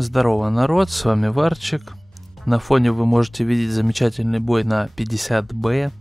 Здорово, народ, с вами Варчик. На фоне вы можете видеть замечательный бой на 50Б.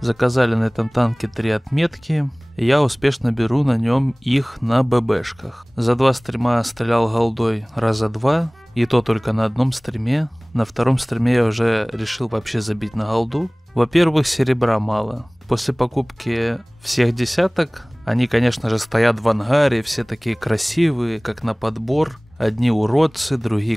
Заказали на этом танке три отметки, я успешно беру на нем их на ББшках. За два стрима стрелял голдой раза два, и то только на одном стриме. На втором стриме я уже решил вообще забить на голду. Во-первых, серебра мало. После покупки всех десяток, они, конечно же, стоят в ангаре, все такие красивые, как на подбор. Одни уродцы, другие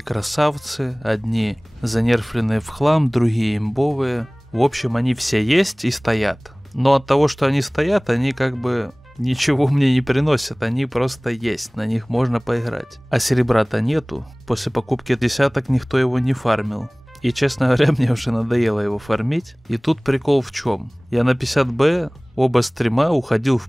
красавцы, одни занерфленные в хлам, другие имбовые. В общем, они все есть и стоят. Но от того, что они стоят, они как бы ничего мне не приносят, они просто есть, на них можно поиграть. А серебра-то нету, после покупки десяток никто его не фармил. И, честно говоря, мне уже надоело его фармить. И тут прикол в чем? Я на 50Б оба стрима уходил в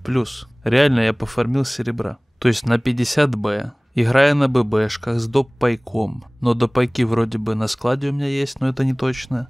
плюс. Реально я пофармил серебра. То есть на 50Б, играя на ББшках с доп-пайком. Но доп-пайки вроде бы на складе у меня есть, но это не точно.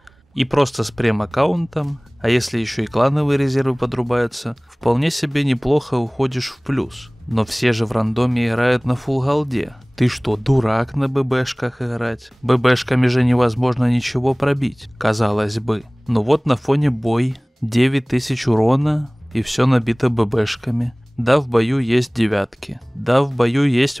И просто с прем-аккаунтом, а если еще и клановые резервы подрубаются, вполне себе неплохо уходишь в плюс. Но все же в рандоме играют на фул голде. Ты что, дурак на ББшках играть? ББшками же невозможно ничего пробить, казалось бы. Но вот на фоне бой, 9000 урона, и все набито ББшками. Да, в бою есть девятки. Да, в бою есть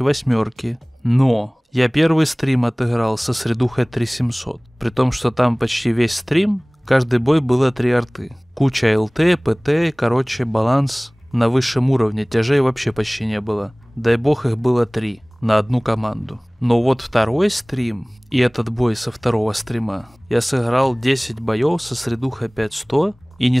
восьмерки. Но я первый стрим отыграл со средухой 3700. При том, что там почти весь стрим, каждый бой было 3 арты. Куча ЛТ, ПТ, короче, баланс на высшем уровне. Тяжей вообще почти не было. Дай бог их было 3 на одну команду. Но вот второй стрим и этот бой со второго стрима, я сыграл 10 боев со средухой 5100 и не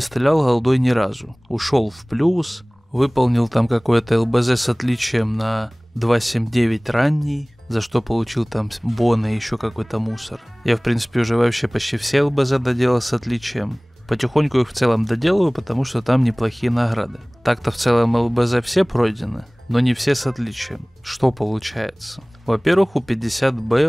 стрелял голдой ни разу. Ушел в плюс, выполнил там какое-то ЛБЗ с отличием на 279 ранний, за что получил там боны и еще какой-то мусор. Я, в принципе, уже вообще почти все ЛБЗ доделал с отличием. Потихоньку их в целом доделаю, потому что там неплохие награды. Так-то в целом ЛБЗ все пройдены, но не все с отличием. Что получается? Во-первых, у 50Б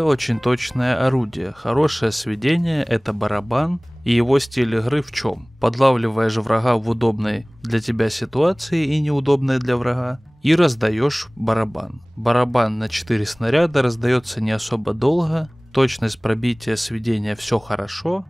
очень точное орудие. Хорошее сведение – это барабан, и его стиль игры в чем? Подлавливаешь врага в удобной для тебя ситуации и неудобной для врага, и раздаешь барабан. Барабан на 4 снаряда раздается не особо долго, точность пробития сведения все хорошо,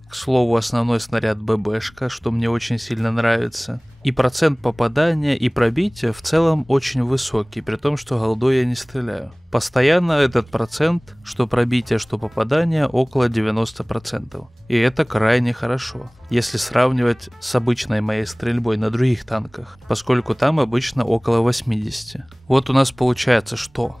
к слову, основной снаряд ББшка, что мне очень сильно нравится. И процент попадания и пробития в целом очень высокий, при том, что голдой я не стреляю. Постоянно этот процент, что пробитие, что попадание, около 90%. И это крайне хорошо, если сравнивать с обычной моей стрельбой на других танках, поскольку там обычно около 80. Вот у нас получается что?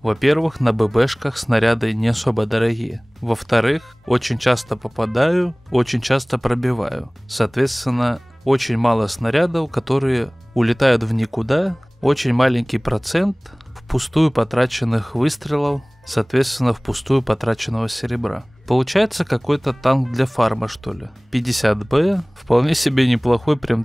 Во-первых, на ББшках снаряды не особо дорогие. Во-вторых, очень часто попадаю, очень часто пробиваю. Соответственно, очень мало снарядов, которые улетают в никуда, очень маленький процент впустую потраченных выстрелов, соответственно, впустую потраченного серебра. Получается какой-то танк для фарма, что ли. 50Б, вполне себе неплохой прям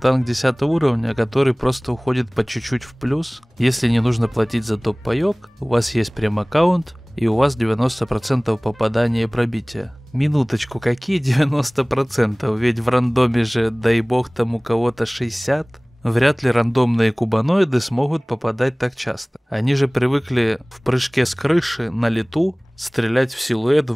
танк 10 уровня, который просто уходит по чуть-чуть в плюс. Если не нужно платить за топ-паек, у вас есть прем аккаунт, и у вас 90% попадания и пробития. Минуточку, какие 90%? Ведь в рандоме же, дай бог, там у кого-то 60. Вряд ли рандомные кубаноиды смогут попадать так часто. Они же привыкли в прыжке с крыши на лету стрелять в силуэт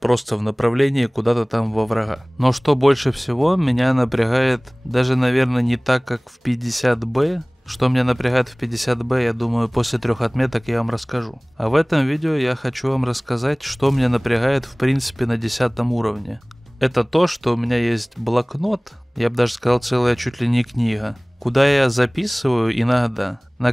просто в направлении куда-то там во врага. Но что больше всего меня напрягает, даже, наверное, не так, как в 50Б, что меня напрягает в 50Б, я думаю, после трех отметок я вам расскажу. А в этом видео я хочу вам рассказать, что меня напрягает в принципе на 10 уровне. Это то, что у меня есть блокнот, я бы даже сказал целая чуть ли не книга, куда я записываю иногда, на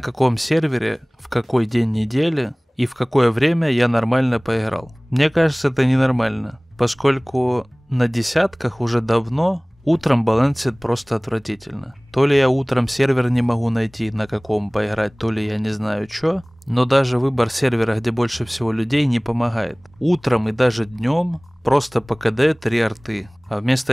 каком сервере, в какой день недели и в какое время я нормально поиграл. Мне кажется, это ненормально, поскольку на десятках уже давно утром балансит просто отвратительно. То ли я утром сервер не могу найти, на каком поиграть, то ли я не знаю что, но даже выбор сервера, где больше всего людей, не помогает. Утром и даже днем просто по КД 3 арты. А вместо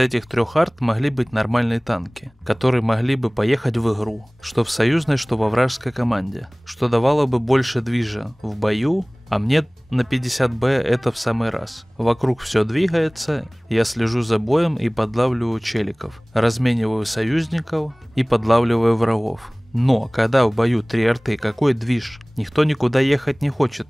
этих трех арт могли быть нормальные танки, которые могли бы поехать в игру, что в союзной, что во вражеской команде, что давало бы больше движа в бою, а мне на 50Б это в самый раз. Вокруг все двигается, я слежу за боем и подлавливаю челиков, размениваю союзников и подлавливаю врагов. Но когда в бою 3 арты, какой движ? Никто никуда ехать не хочет,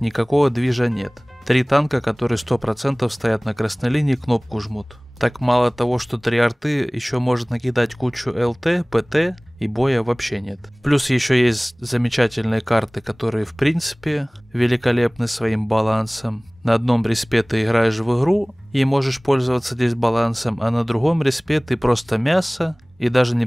никакого движа нет. Три танка, которые 100% стоят на красной линии, кнопку жмут. Так мало того, что три арты, еще может накидать кучу ЛТ, ПТ и боя вообще нет. Плюс еще есть замечательные карты, которые в принципе великолепны своим балансом. На одном респе ты играешь в игру и можешь пользоваться здесь балансом, а на другом респе ты просто мясо и даже не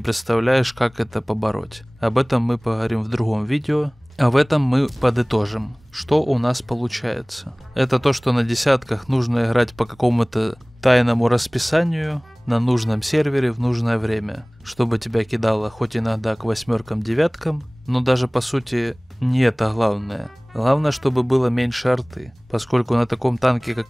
представляешь, как это побороть. Об этом мы поговорим в другом видео. А в этом мы подытожим, что у нас получается. Это то, что на десятках нужно играть по какому-то тайному расписанию, на нужном сервере в нужное время, чтобы тебя кидало хоть иногда к восьмеркам, девяткам, но даже по сути не это главное. Главное, чтобы было меньше арты, поскольку на таком танке как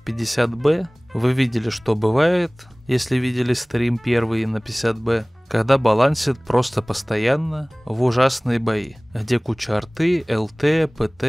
50Б вы видели, что бывает, если видели стрим первый на 50Б, когда балансит просто постоянно в ужасные бои, где куча арты, ЛТ, ПТ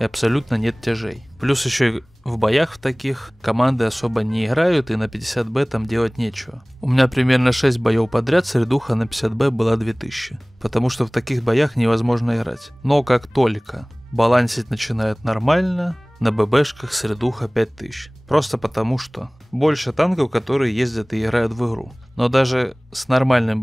и абсолютно нет тяжей. Плюс еще в боях в таких команды особо не играют и на 50Б там делать нечего. У меня примерно 6 боев подряд средуха на 50Б была 2000, потому что в таких боях невозможно играть. Но как только балансить начинает нормально, на ББшках средуха 5000. Просто потому что больше танков, которые ездят и играют в игру. Но даже с нормальным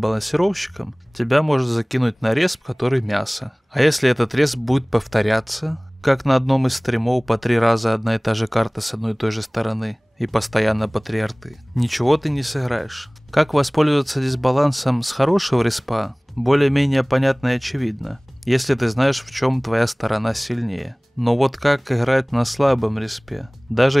балансировщиком тебя может закинуть на респ, который мясо. А если этот респ будет повторяться, как на одном из стримов по три раза одна и та же карта с одной и той же стороны и постоянно по три арты. Ничего ты не сыграешь. Как воспользоваться дисбалансом с хорошего респа, более-менее понятно и очевидно, если ты знаешь, в чем твоя сторона сильнее. Но вот как играть на слабом респе, даже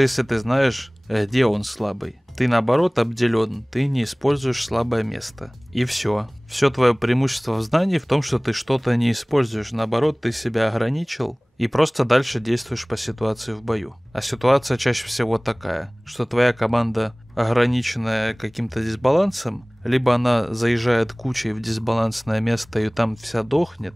если ты знаешь, где он слабый. Ты наоборот обделен, ты не используешь слабое место. И все. Все твое преимущество в знании в том, что ты что-то не используешь. Наоборот, ты себя ограничил и просто дальше действуешь по ситуации в бою. А ситуация чаще всего такая, что твоя команда ограниченная каким-то дисбалансом, либо она заезжает кучей в дисбалансное место и там вся дохнет,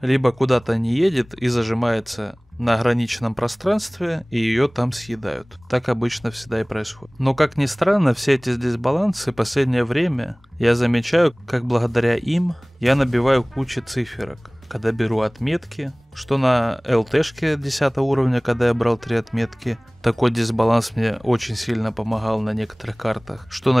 либо куда-то не едет и зажимается на ограниченном пространстве, и ее там съедают. Так обычно всегда и происходит. Но как ни странно, все эти дисбалансы последнее время я замечаю, как благодаря им я набиваю кучу циферок когда беру отметки, что на ЛТшке 10 уровня, когда я брал 3 отметки, такой дисбаланс мне очень сильно помогал на некоторых картах. Что на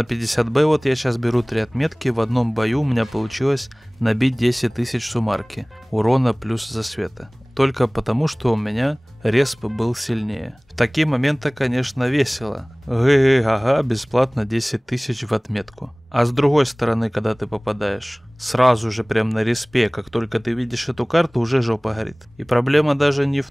50Б, вот я сейчас беру 3 отметки, в одном бою у меня получилось набить 10 тысяч сумарки, урона плюс засвета. Только потому, что у меня респ был сильнее. В такие моменты, конечно, весело. Ага, бесплатно 10 тысяч в отметку. А с другой стороны, когда ты попадаешь сразу же прям на респе, как только ты видишь эту карту, уже жопа горит. И проблема даже не в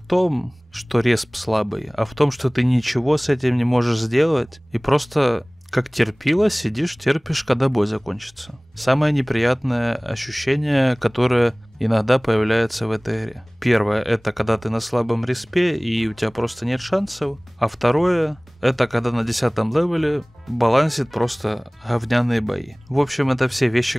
том, что респ слабый, а в том, что ты ничего с этим не можешь сделать и просто как терпила, сидишь, терпишь, когда бой закончится. Самое неприятное ощущение, которое иногда появляется в этой игре. Первое, это когда ты на слабом респе и у тебя просто нет шансов. А второе, это когда на десятом левеле балансит просто говняные бои. В общем, это все вещи,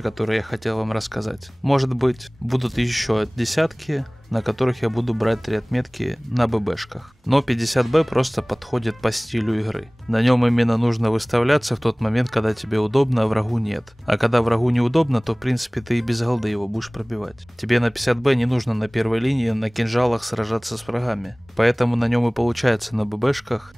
которые я хотел вам рассказать. Может быть, будут еще десятки, на которых я буду брать три отметки на ББшках. Но 50Б просто подходит по стилю игры. На нем именно нужно выставляться в тот момент, когда тебе удобно, а врагу нет. А когда врагу неудобно, то в принципе ты и без голды его будешь пробивать. Тебе на 50Б не нужно на первой линии на кинжалах сражаться с врагами. Поэтому на нем и получается на ББшках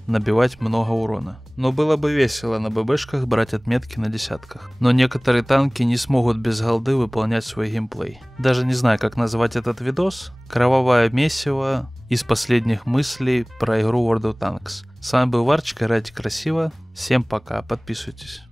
набивать много урона. Но было бы весело на ББшках брать отметки на десятках. Но некоторые танки не смогут без голды выполнять свой геймплей. Даже не знаю, как назвать этот видос, Кровавое месиво из последних мыслей про игру World of Tanks. С вами был Варчик, играйте красиво. Всем пока, подписывайтесь.